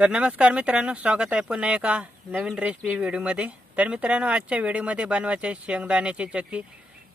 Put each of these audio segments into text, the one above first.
तर नमस्कार मित्रांनो स्वागत आहे पुन्हा एका नवीन रेसिपी व्हिडिओमध्ये. तर मित्रांनो आजच्या व्हिडिओमध्ये बनवायचे शेंगदाण्याची चक्की.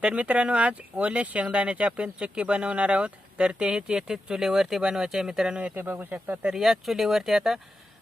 तर मित्रांनो आज ओले शेंगदाण्याची आपण चक्की बनवणार आहोत. तर तेच येथेच येथे चुलीवरती बनवायचे आहे मित्रांनो येथे बघू शकता. तर याच चुलीवरती आता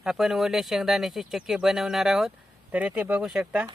आपण ओले शेंगदाण्याची चक्की बनवणार आहोत. तर येथे बघू शकता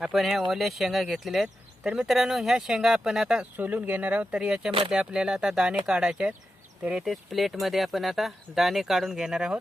आपण ह्या ओले शेंगा घेतलेल्या आहेत. तर मित्रांनो ह्या शेंगा आपण आता सोलून घेणार आहोत. तर याच्यामध्ये आपल्याला आता दाणे काढायचे आहेत. तर येथेच प्लेटमध्ये आपण आता दाणे काढून घेणार आहोत.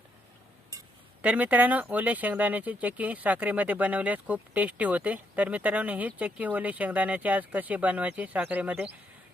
तर मित्रांनो ओले शेंगदाण्याची चक्की साखरेमध्ये बनवल्यास खूप टेस्टी होते. तर मित्रांनो ही चक्की ओले शेंगदाण्याची आज कशी बनवायची साखरेमध्ये?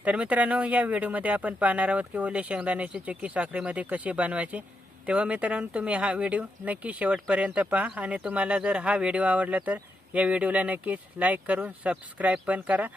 तर मित्रांनो या व्हिडिओमध्ये आपण पाहणार आहोत की ओले शेंगदाण्याची चक्की साखरेमध्ये कशी बनवायची. तेव्हा मित्रांनो तुम्ही हा व्हिडिओ नक्की शेवटपर्यंत पहा आणि तुम्हाला जर हा व्हिडिओ आवडला तर या व्हिडिओला नक्कीच लाईक करून सबस्क्राईब पण करा.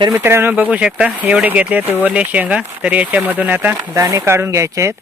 तर मित्रांनो बघू शकता एवढे घेतले आहेत ओले शेंगा. तर याच्यामधून आता दाणे काढून घ्यायचे आहेत.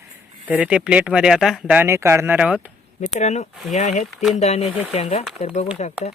तर ते प्लेटमध्ये आता दाणे काढणार आहोत. मित्रांनो ह्या आहेत तीन दाण्याचे शेंगा. तर बघू शकता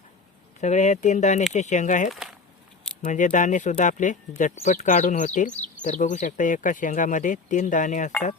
सगळे ह्या तीन दाण्याचे शेंगा आहेत. म्हणजे दाणेसुद्धा आपले झटपट काढून होतील. तर बघू शकता एका शेंगामध्ये तीन दाणे असतात.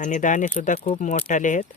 आणि दाणेसुद्धा खूप मोठाले आहेत.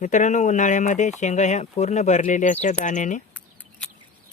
मित्रांनो उन्हाळ्यामध्ये शेंगा ह्या पूर्ण भरलेल्या असतात दाण्याने.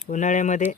उन्हाळ्यामध्ये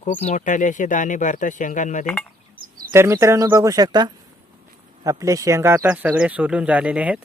खूप मोठाले असे दाणे भरतात शेंगांमध्ये. तर मित्रांनो बघू शकता आपले शेंगा आता सगळे सोलून झालेले आहेत.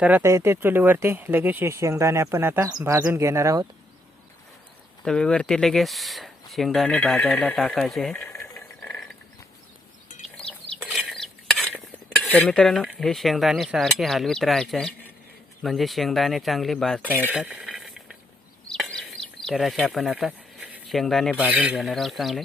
तर आता येते चुलीवरती. लगेच हे शेंगदाणे आपण आता भाजून घेणार आहोत. तवेवरती लगेच शेंगदाणे भाजायला टाकायचे आहेत. तर मित्रांनो हे शेंगदाणे सारखे हलवीत राहायचे आहे म्हणजे शेंगदाणे चांगले भाजता येतात. तर असे आपण आता शेंगदाणे भाजून घेणार आहोत चांगले.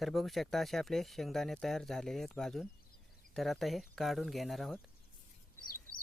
तर बघू शकता असे आपले शेंगदाणे तयार झालेले आहेत भाजून. तर आता हे काढून घेणार आहोत.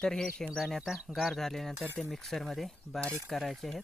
तर हे शेंगदाणे आता गार झाल्यानंतर ते मिक्सरमध्ये बारीक करायचे आहेत.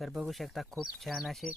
तर बघू शकता खूप छान असे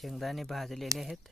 शेंगदाणे भाजलेले आहेत.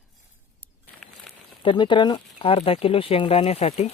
तर मित्रांनो अर्धा किलो शेंगदाण्यासाठी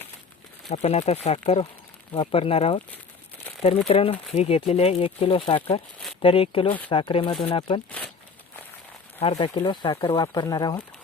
आपण आता साखर वापरणार आहोत. तर मित्रांनो ही घेतलेली आहे एक किलो साखर. तर एक किलो साखरेमधून आपण अर्धा किलो साखर वापरणार आहोत.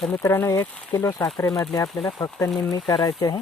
तर मित्रांनो एक किलो साखरेमधले आपल्याला फक्त निम्मी करायची आहे.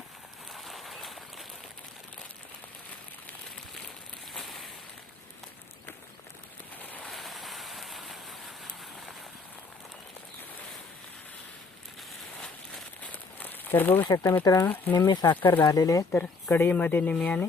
तर बघू शकता मित्रांनो निम्मी साखर झालेली आहे. तर कढईमध्ये निम्मी आणि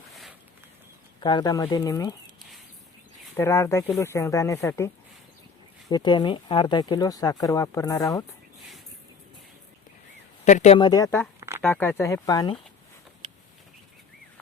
कागदामध्ये निम्मी. तर अर्धा किलो शेंगदाण्यासाठी इथे आम्ही अर्धा किलो साखर वापरणार आहोत. तर त्यामध्ये आता टाकायचं आहे पाणी.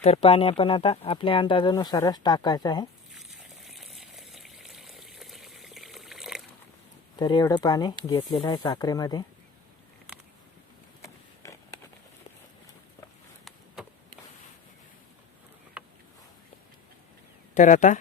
तर पाणी आपण आता आपल्या अंदाजानुसारच टाकायचं आहे. तर एवढं पाणी घेतलेलं आहे साखरेमध्ये. तर आता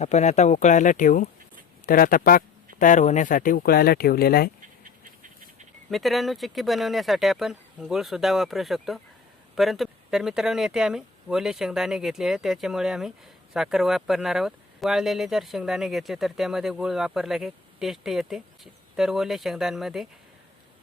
आपण आता उकळायला ठेवू. तर आता पाक तयार होण्यासाठी उकळायला ठेवलेला आहे. मित्रांनो चिक्की बनवण्यासाठी आपण गूळसुद्धा वापरू शकतो. परंतु तर मित्रांनो येथे आम्ही ओले शेंगदाणे घेतले आहेत. त्याच्यामुळे आम्ही साखर वापरणार आहोत. वाळलेले जर शेंगदाणे घेतले तर त्यामध्ये गूळ वापरला की टेस्ट येते. तर ओले शेंगदाण्यामध्ये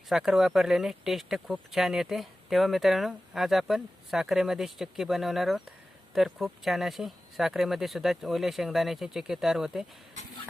साखर वापरल्याने टेस्ट खूप छान येते. तेव्हा मित्रांनो आज आपण साखरेमध्ये चिक्की बनवणार आहोत. तर खूप छान अशी साखरेमध्ये सुद्धा ओले शेंगदाण्याची चिक्की तयार होते.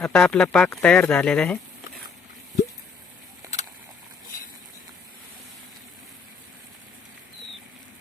आता आपला पाक तयार झालेला आहे.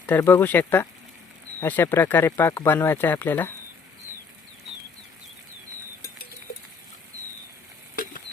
तर बघू शकता अशा प्रकारे पाक बनवायचा आहे आपल्याला.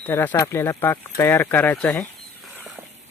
तर असा आपल्याला पाक तयार करायचा आहे.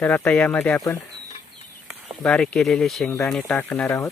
तर आता यामध्ये आपण बारीक केलेले शेंगदाणे टाकणार आहोत.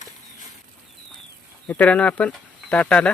मित्रांनो आपण ताटाला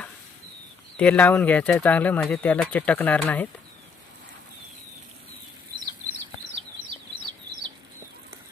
तेल लावून घ्यायचं आहे. चांगलं म्हणजे त्याला चिटकणार नाहीत.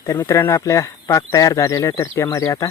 तर मित्रांनो आपल्या पाक तयार झालेला आहे तर त्यामध्ये आता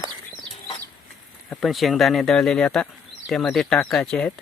आपण शेंगदाणे दळलेले आता. त्यामध्ये टाकायचे आहेत.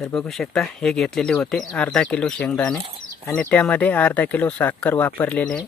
तर बघू शकता हे घेतलेले होते अर्धा किलो शेंगदाणे. आणि त्यामध्ये अर्धा किलो साखर वापरलेले आहे.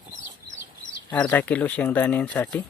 अर्धा किलो शेंगदाण्यांसाठी.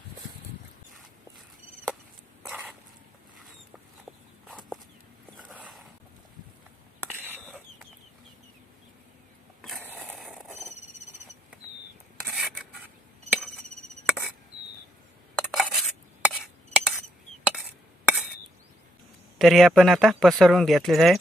तर हे आपण आता पसरवून घेतलेलं आहे.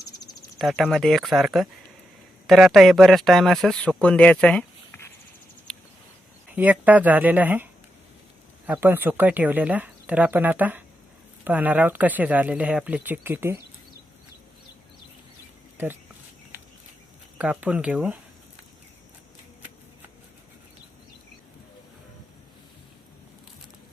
ताटामध्ये एकसारखं तर आता हे बरंच टाईम असं सुकून द्यायचं आहे. एक तास झालेला आहे. आपण सुका ठेवलेला. तर आपण आता पाहणार आहोत कसे झालेले आहे आपले चिक्की ते. तर कापून घेऊ.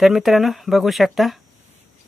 तर मित्रांनो बघू शकता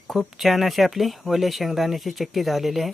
खूप छान अशी आपली ओले शेंगदाण्याची चक्की झालेली आहे.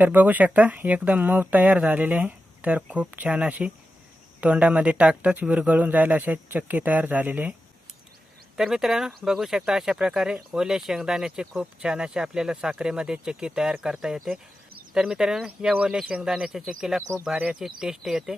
तर बघू शकता एकदम मऊ तयार झालेली आहे. तर खूप छान अशी तोंडामध्ये टाकताच विरघळून जायला असे चक्की तयार झालेली आहे. तर मित्रांनो बघू शकता अशा प्रकारे ओले शेंगदाण्याची खूप छान अशी आपल्याला साखरेमध्ये चक्की तयार करता येते. तर मित्रांनो या ओले शेंगदाण्याच्या चक्कीला खूप भारी अशी टेस्ट येते.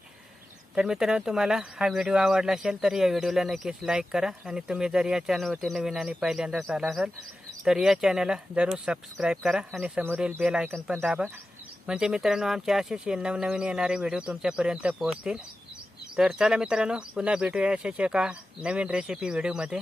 तर मित्रांनो तुम्हाला हा व्हिडिओ आवडला असेल तर या व्हिडिओला नक्कीच लाईक करा. आणि तुम्ही जर या चॅनलवरती नवीन आणि पहिल्यांदाच आला असाल तर या चॅनलला जरूर सबस्क्राईब करा आणि समोरील बेल आयकन पण दाबा. म्हणजे मित्रांनो आमचे असेच नवनवीन येणारे व्हिडिओ तुमच्यापर्यंत पोहोचतील. तर चला मित्रांनो पुन्हा भेटूया असेच एका नवीन रेसिपी व्हिडिओमध्ये